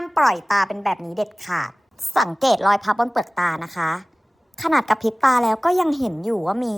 ามปล่อยตาเป็นแบบนี้เด็ดขาด สังเกตรอยพับบนเปลือกตานะคะ ขนาดกระพริบตาแล้วก็ยังเห็นอยู่ว่ามี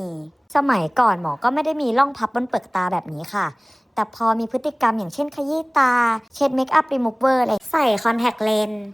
สมัยก่อนหมอก็ไม่ได้มีร่องพับบนเปลือกตาแบบนี้ค่ะ แต่พอมีพฤติกรรมอย่างเช่นขยี้ตา เช็ดเมคอัพรีมูเวอร์อะไรใส่คอนแทคเลนส์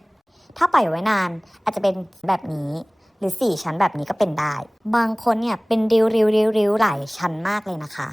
ถ้าปล่อยไว้นานอาจจะเป็นแบบนี้หรือ 4 ชั้นแบบนี้ก็เป็นได้ บางคนเนี่ยเป็นริ้วริ้วริ้วริ้วหลายชั้นมากเลยนะคะ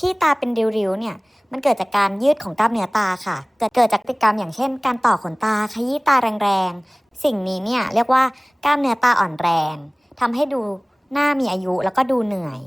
ที่ตาเป็นริ้วริ้วเนี่ยมันเกิดจากการยืดของกล้ามเนื้อตาค่ะ เกิดเกิดจากพฤติกรรมอย่างเช่น การต่อขนตาขยี้ตาแรงๆ สิ่งนี้เนี่ยเรียกว่ากล้ามเนื้อตาอ่อนแรงทำให้ดูหน้ามีอายุแล้วก็ดูเหนื่อย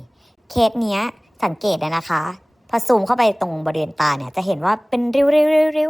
เคสเนี้ยสังเกตเลยนะคะพอซูมเข้าไปตรงบริเวณตาเนี่ยจะเห็นว่าเป็นริ้วริ้วริ้วริ้ว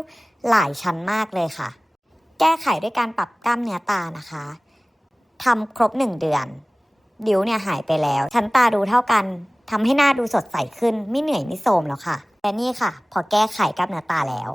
หลายชั้นมากเลยค่ะ แก้ไขด้วยการปรับกล้ามเนื้อตานะคะทำครบหนึ่งเดือน ดิวเนี่ยหายไปแล้ว ชั้นตาดูเท่ากัน ทำให้หน้าดูสดใสขึ้นไม่เหนื่อยไม่โทรมแล้วค่ะและนี่ค่ะ พอแก้ไขกล้ามเนื้อตาแล้ว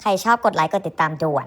ใครชอบกดไลค์กดติดตามด่วน